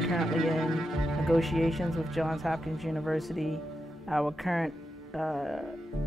are currently in negotiations with Johns Hopkins University. Our current uh,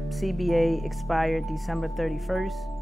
CBA expired December 31st.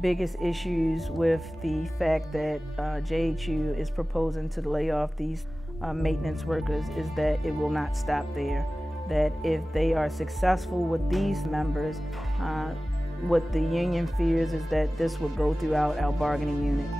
Biggest issues with the fact that uh, JHU is proposing to lay off these uh, maintenance workers is that it will not stop there. That if they are successful with these members, uh, what the union fears is that this will go throughout our bargaining unit.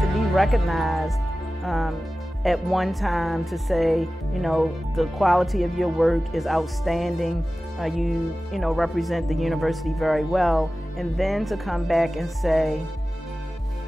To be recognized um, at one time to say, you know, the quality of your work is outstanding. Uh, you, you know, represent the university very well. And then to come back and say,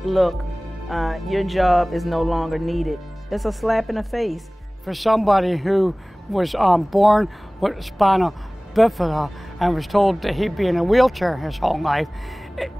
look, uh, your job is no longer needed. It's a slap in the face. For somebody who was um, born with spinal bifida and was told that he'd be in a wheelchair his whole life,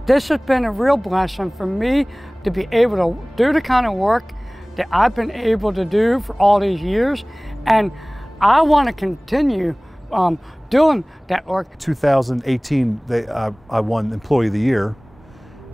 this has been a real blessing for me to be able to do the kind of work that I've been able to do for all these years. And I want to continue um, doing that work. 2018, they, uh, I won Employee of the Year.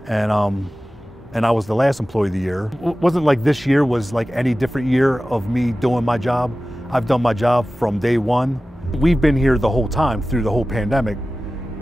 And, um, and I was the last Employee of the Year. It wasn't like this year was like any different year of me doing my job. I've done my job from day one. We've been here the whole time through the whole pandemic.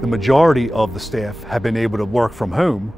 The majority of the staff have been able to work from home,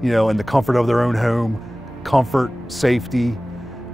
you know, in the comfort of their own home, comfort, safety,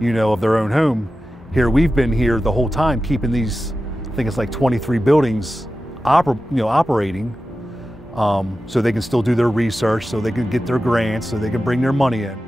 you know, of their own home. Here we've been here the whole time keeping these, I think it's like 23 buildings oper you know, operating um, so they can still do their research, so they can get their grants, so they can bring their money in.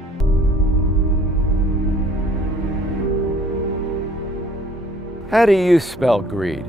How do you spell greed?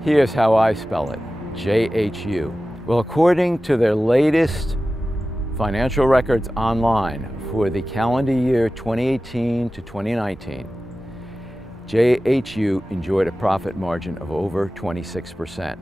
Here's how I spell it, J-H-U. Well, according to their latest financial records online, for the calendar year 2018 to 2019, JHU enjoyed a profit margin of over 26%.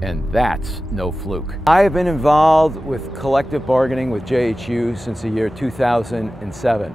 And that's no fluke. I have been involved with collective bargaining with JHU since the year 2007.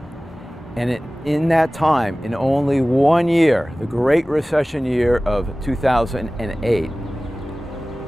And in that time, in only one year, the Great Recession year of 2008,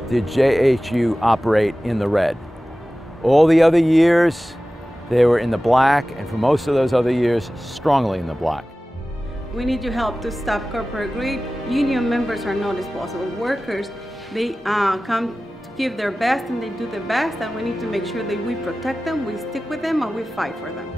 did JHU operate in the red. All the other years, they were in the black, and for most of those other years, strongly in the black. We need your help to stop corporate greed. Union members are not disposable workers. They uh, come to give their best and they do their best, and we need to make sure that we protect them, we stick with them, and we fight for them.